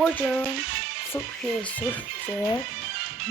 Bugün Sushi Sushi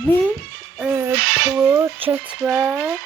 min e, pulu çetmə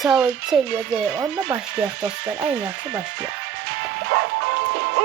challenge eləyəcək. Onda başlayaq dostlar. Ən yaxşı başlayaq. E,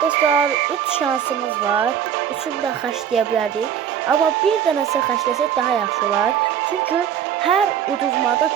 dostlar 3 şansımız var. Üçünü də xəşləyə bilərik. Amma bir dənəsi xəşləsək daha yaxşı olar. Çünki hər uduzmada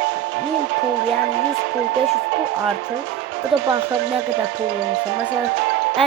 1000 pul, yəni 100 pul, 500 pul artır. Bu da baxır nə qədər pul yığmısan. Məsələn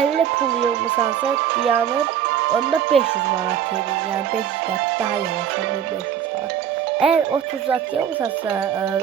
50 pul yığmısansa dayanır. Onda 500 manat verir. Yəni 500 qəpik daha yavaş olur 500 manat. Əgər 30 zat yığmısansa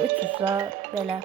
300 zat belə.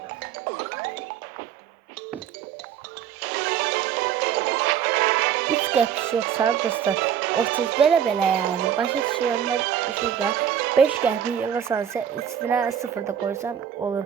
Üç qəpik yoxsa dostlar 30 belə belə yəni. Başa düşürəm şurada 5 qəpik yığırsansa içinə 0 da qoysan olur.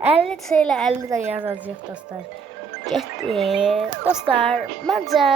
50 şeylə 50 də yazacaq dostlar. Getdi. Dostlar, məncə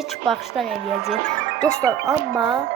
ilk baxışdan eləyəcək. Dostlar, amma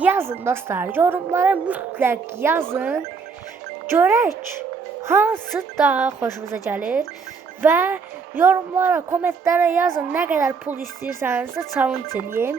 yazın dostlar, yorumlara mütləq yazın. Görək hansı daha xoşunuza gəlir və yorumlara, kommentlərə yazın nə qədər pul istəyirsənizsə challenge eləyim.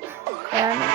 Yəni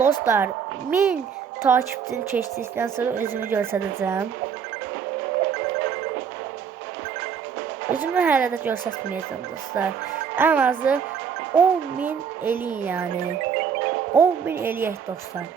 dostlar, 1000 takipçini keçdikdən sonra özümü göstərəcəm. Özümü hələ də göstərməyəcəm dostlar. Ən azı 10 min eləyin yəni. 10 bin eləyək dostlar.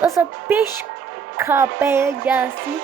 Dostlar 5k bəyən gəlsin.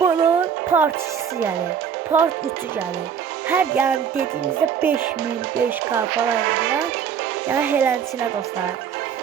Bunun part 2-si gəlir. Part 3-ü gəlir. Hər yəni dediyinizdə 5000, 5k falan gəlir. Yəni helənçinə dostlar.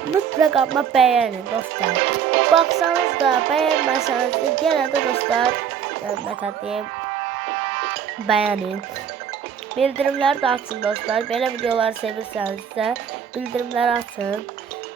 Mütləq amma bəyənin dostlar. Baxsanız da, bəyənməsəniz də yenə də dostlar, yəni, nə tər deyim, bəyənin. Bildirimler de atın dostlar. Böyle videolar sevirseniz de bildirimler atın.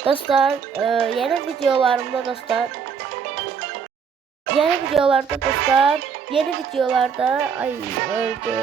Dostlar e, yeni videolarımda dostlar yeni videolarda dostlar yeni videolarda ay öldüm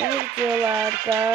yeni videolarda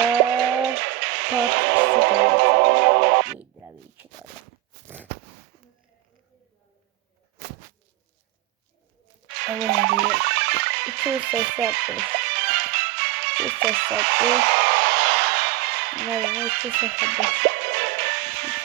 Evet, 280 yaptım. 181 Nerede? 285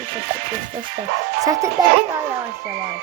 285 dostlar. Çətinlərin daha yavaş yavaş.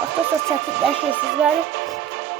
Bax dostlar çətinləşir sizləri.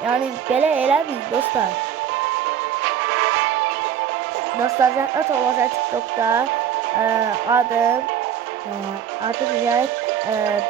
Yəni belə eləməyin dostlar. Dostlar zəhmət olacaq TikTokda ə, adım ə, adım Riyad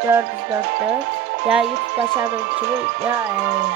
404-dür. Ya YouTube'da aşağıda kimi ya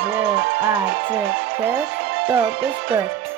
R A C K 404.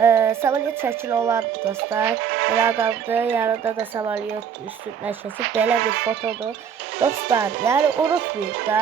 Ee, samolyot şəkili olan dostlar. Belə adamdır. Yanında da samolyot üstündən keçib. Belə bir fotodur. Dostlar, yəni unutmayın da.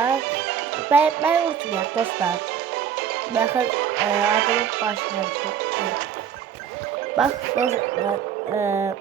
Bəyənməyi unutmayın dostlar. Baxın, e, adımın başına Bax, dostlar. E,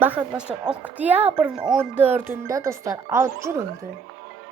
Baxın dostlar, oktyabrın 14-də dostlar, ad günümdür.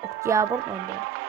Oktyabrın 14.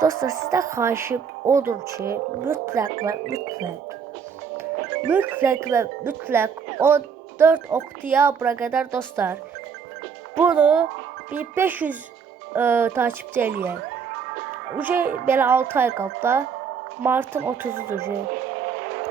Dostlar, sizdən xahişim odur ki, mütləq və mütləq mütləq və mütləq 14 oktyabra qədər dostlar bunu bir 500 ə, takipçi eləyək. Uje belə 6 ay qalıb da martın 30-udur.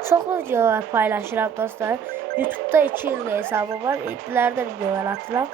Çoxlu videolar paylaşıram dostlar. YouTube'da 2 illik hesabım var. İllərdə videolar atıram.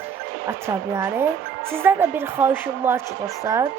Atıram yəni. Sizdən də bir xahişim var ki dostlar.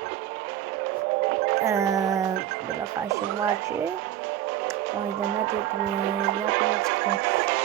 Ee, bir xahişim var ki. Ayda ne dedim? Yapma çıktı.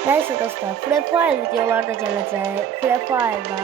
Neyse dostlar. Free Fire videolarda gələcək. Free Fire'da.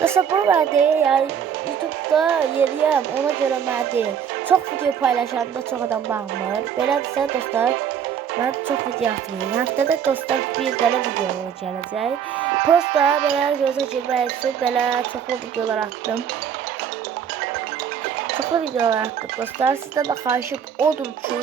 Dostlar bu mədə yəni YouTube'da yeriyəm. Ona görə mədə. Çox video paylaşanda çox adam baxmır. Belədirsə dostlar mən çox video atmayayım. Həftədə dostlar bir dənə video gələcək. Prosta belə gözə girmək üçün belə çoxlu videolar atdım. Çoxlu videolar dostlar. Sizdən də xahişim odur ki,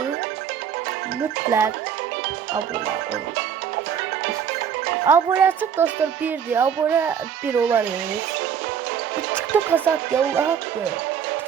mütləq abunə olun. Abunə açıb dostlar birdir. Abunə bir olar yəni. TikTok azad ya Allah haqqı.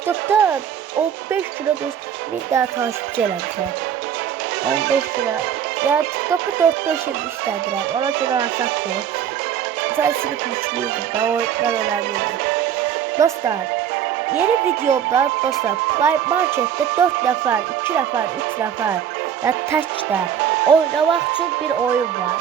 TikTokda 15 kilo dost bir daha takipçi eləmişəm. 15 kilo. Ya TikTok'u 4-5 yıl işlədirəm. Ona görə azaddır. Sen sınıf güçlüydün. Da o ben önemliydi. Dostlar, yeni dostlar Play Market'te 4 nəfər, 2 nəfər, 3 nəfər və tək də oynamak için bir oyun var.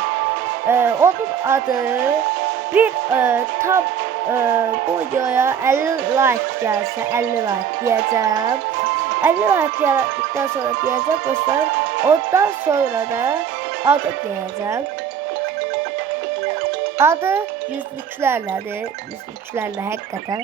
Ee, onun adı bir e, tam e, bu videoya 50 like gelse 50 like diyeceğim. 50 like geldikten sonra diyeceğim dostlar. Ondan sonra da adı diyeceğim. Adı yüzlüklerle yüzlüklerle hakikaten.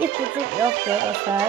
İpucu yoktu dostlar.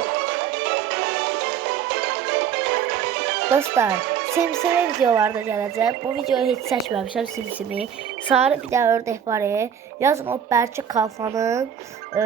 Dostlar, simsimi videolarda gələcək. Bu videoyu heç çəkməmişəm simsimi. Sarı bir də ördək var. e. Yazın o Bərçi Kalfanın e,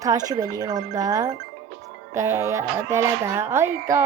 takip eləyin onda. Belə də. Ayda,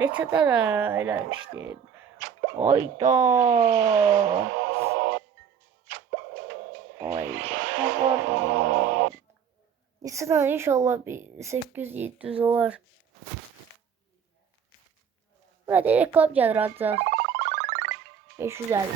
neçə dənə eləmişdim. Ayda. Ay, Allah'ım. İnsan inşallah bir 800-700 olar. Burada reklam gelir ancak. 550.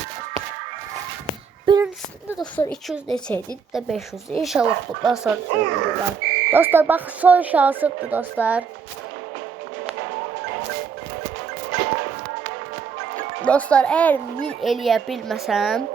Birincisinde dostlar 200 deseydi de 500. İnşallah bundan olurlar. Dostlar bak son şansımdı dostlar. Dostlar eğer mil eləyə bilməsəm,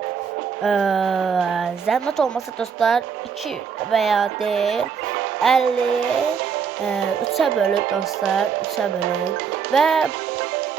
eee, zəhmət olmasa dostlar 2 veya değil 50 eee, 3'e bölün dostlar 3'e bölün və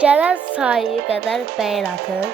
gələn sayı qədər beğen atın.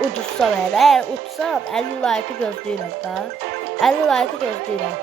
Uduzsa veya eğer utsam 50 like'ı gözləyirəm da. 50 like'ı gözləyirəm.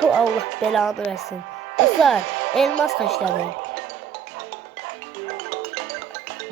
Tu Allah belanı versin. Dostlar elmas kaçladı.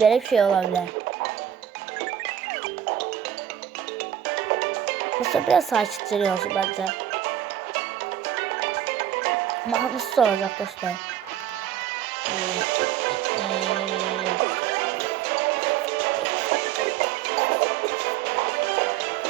Böyle bir şey olabilir. Dostlar biraz saçıcılığı olsun bence. Mahmut olacak dostlar.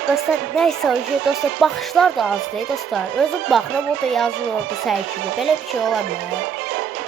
Dostlar neyse şey dostlar baxışlar da az değil dostlar. Özüm baxıram o da yazılır orada səy kimi. Belə bir şey ola bilər.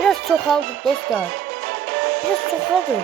Biraz çoxaldım dostlar. Biraz çoxaldım.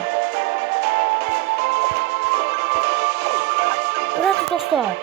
Bırak dostlar.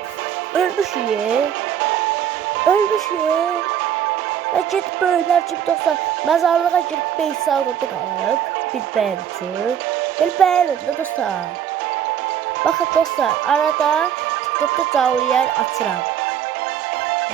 Ölmüş ye. Ölmüş ye. Ve git böyler çık dostlar. Mezarlığa girip beş sağlığı qalıb. Bir. Bir beğenin de dostlar. Bakın dostlar arada TikTok'ta canlı yer açıram.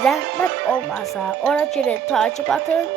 Zəhmət olmasa ona girin takip atın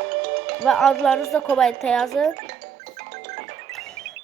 ve adlarınızı da komente yazın.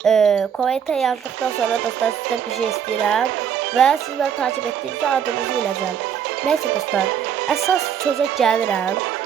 Ee, komente yazdıktan sonra dostlar sizden bir şey istedim. Ve sizler takip ettiğinizde adınızı bileceğim. Neyse dostlar əsas sözə gəlirəm.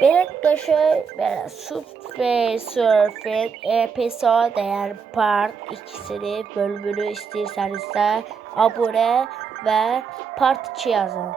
Belə Subway Surfing episod eğer part ikisini bölümünü istiyorsanızsa abone ve part 2 yazın.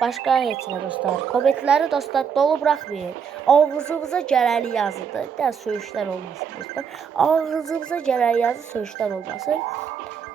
Başka nə dostlar. Kommentləri dostlar dolu buraxmayın. Ağzınıza gələni yazın da. Bir də söyüşlər olmasın dostlar. Ağzınıza gələni yazın, söyüşlər olmasın.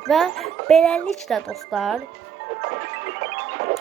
Və beləliklə dostlar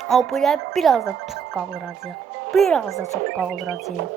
abunə biraz da çox qaldıracaq. Biraz da çox qaldıracaq.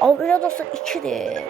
Abunə dostlar 2-dir.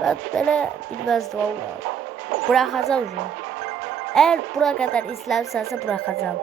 Mən belə bilməzdim valla. Buraxacağım onu. Eğer bura kadar izləmisənsə buraxacağım.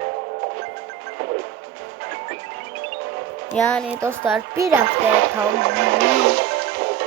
Yani dostlar bir hafta tam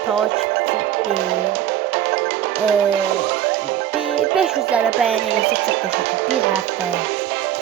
takipçi ee, bir 500 tane beğenilirse çok teşekkür bir haftaya.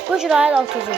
Bu cür ayın altıncı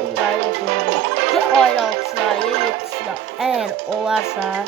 Bir ayın altısına, ayın yedisine eğer olarsa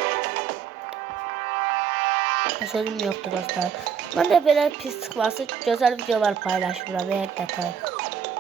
sözüm yoktur dostlar. Ben de böyle pislik varsa güzel videolar paylaşmıyorum hakikaten.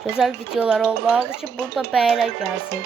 Güzel videolar olmalı için burada beğene gelsin.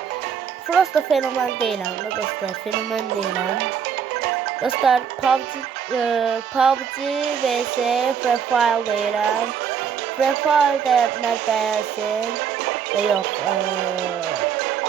Frost da fenomen değil ama dostlar fenomen değil ama. Dostlar PUBG, e, PUBG vs Free Fire deyirəm. Free Fire də mən beğensin. E, yok. E,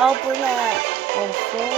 abone olsun.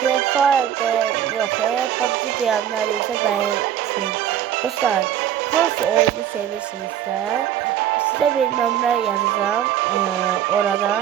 Fire də yok. Eğer PUBG diyenler ise beğensin. Dostlar hangi oyunu sevirsinizsə size nömrə yazacağım e, orada.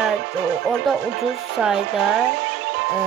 Evet, orada ucuz sayıda e,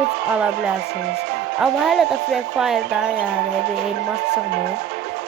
uç alabilirsiniz. Ama hala da Free Fire'da yani bir elmas çıkmıyor.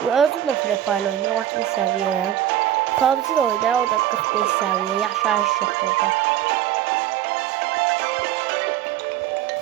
Özüm de Free Fire oynuyorum. 60 seviye. PUBG de oynuyor. O da 45 seviye. Yaşayış yok orada.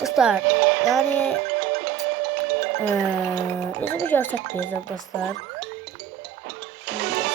Dostlar Yani eee özümü göstermeyeceğim dostlar.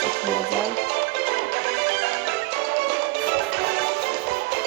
Göstermeyeceğim.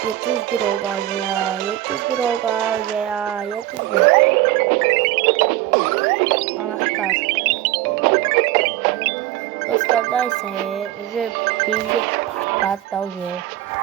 701 oldu ya. 701 oldu abi ya. 701. Anahtar. Neyse. Bize kart alıyor.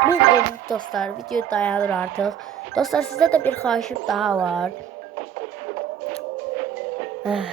Bu evet dostlar video dayanır artık. Dostlar size de bir xahişim daha var. Eh,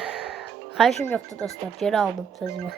Xahişim yoktu dostlar. Geri aldım sözümü.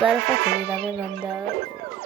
Zarafat edirəm mən də.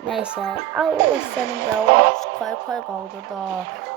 Nəysə, Allah sənin də o kaykay qaldı da.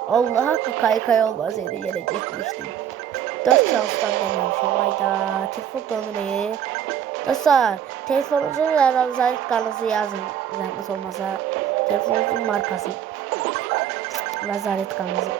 Allah haqqı kaykay olmasaydı yerə getmişdim. 4 çalışdan deməmişim. Ayda, telefon nömrəyi. Dostlar, telefonunuzun və zaritkanızı yazın. Zəhmət olmasa, telefonunuzun markası. Və zaritkanızı.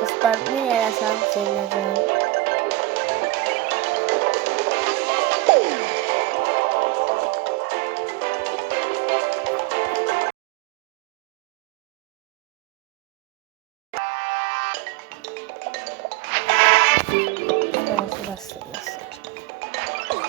Dostlar, ne eləsəm sevinəcəm. Burası, burası, burası.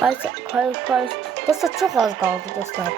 Kay, kay, kay. Dostlar çok az kaldı dostlar.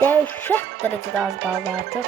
Dehşet derecede az kaldı artık.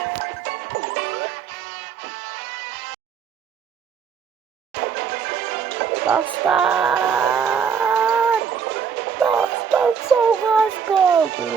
Dostlar. Dostlar çok az kaldı.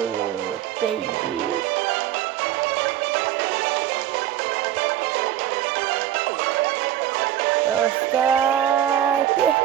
Baby.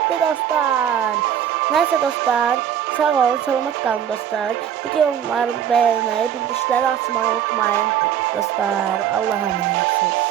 Bitti dostlar. Neyse dostlar. Sağ olun. Selamat kalın dostlar. Videomu beğenmeyi, bildirimleri açmayı unutmayın. Dostlar. Allah'a emanet.